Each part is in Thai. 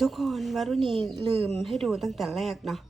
ทุกคนวารุณีลืมให้ดูตั้งแต่แรกเนาะ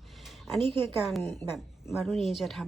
อันนี้คือการแบบวารุณีจะท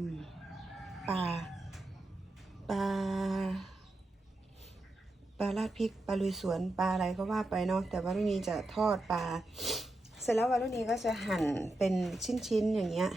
ำปลาปลาปลาราดพริกปลาลุยสวนปลาอะไรก็ว่าไปเนาะแต่วารุณีจะทอดปลาเสร็จแล้ววารุณีก็จะหั่นเป็นชิ้นๆอย่างเงี้ย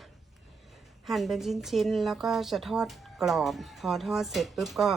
หั่นเป็นชิ้นๆแล้วก็จะทอดกรอบ พอทอดเสร็จปุ๊บก็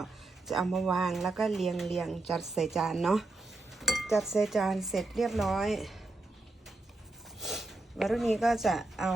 จะเอามาวางแล้วก็เรียงเรียงจัดใส่จานเนาะจัดใส่จานเสร็จเรียบร้อย วารุณีก็จะเอา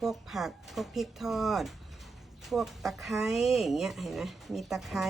พวกผักพวกพริกทอด พวกตะไคร้อย่างเงี้ยเห็นไหมมีตะไคร้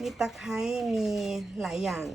มีตะไคร้มีหลายอย่าง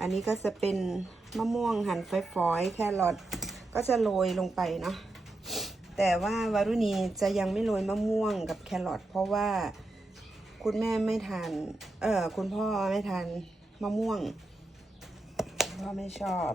อันนี้ก็จะเป็นมะม่วงหั่นฝอยๆแครอทก็จะโรยลงไปเนาะแต่ว่าวารุณีจะยังไม่โรยมะม่วงกับแครอทเพราะว่าคุณแม่ไม่ทาน เออคุณพ่อไม่ทานมะม่วงพ่อไม่ชอบ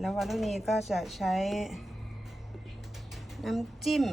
แล้ววารุณีก็จะใช้น้ำจิ้ม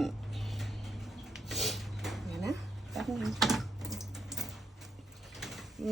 เดี๋ยวนะแป๊บนึง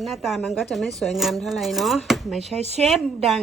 หน้าตามันก็จะไม่สวยงามเท่าไหร่เนาะไม่ใช่เชฟดัง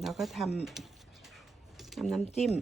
แล้วก็ทำทำน้ำจิ้ม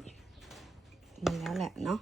นี่แล้วแหละเนาะ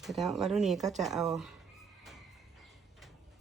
เสร็จแล้ววัตถุนี้ก็จะเอา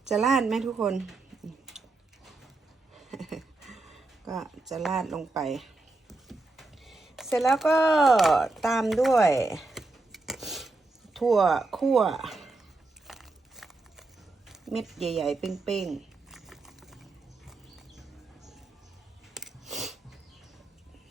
จะราดไหมทุกคน ก็จะราดลงไป เสร็จแล้วก็ตามด้วย ถั่วคั่ว เม็ดใหญ่ ๆ เป้งๆ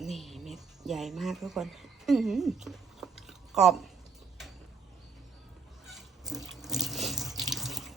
นี่เม็ดใหญ่มากทุกคน อืกรอบ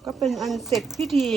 ก็เป็นอันเสร็จพิธี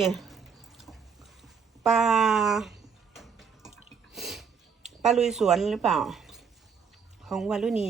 ปลา ปลาลุยสวนหรือเปล่า ของวารุณี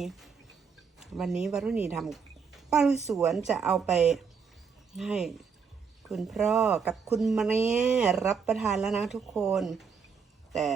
วันนี้วารุณีทำปลาลุยสวนจะเอาไปให้คุณพ่อกับคุณแม่รับประทานแล้วนะทุกคน แต่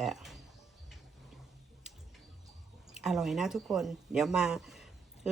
อร่อยนะทุกคน เดี๋ยวมา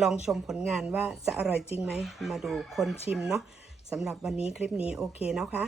ลองชมผลงานว่าจะอร่อยจริงไหม มาดูคนชิมเนาะสำหรับวันนี้คลิปนี้โอเคเนาะคะ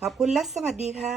ขอบคุณและสวัสดีค่ะ